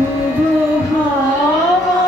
তবু হাওয়াতে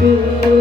you.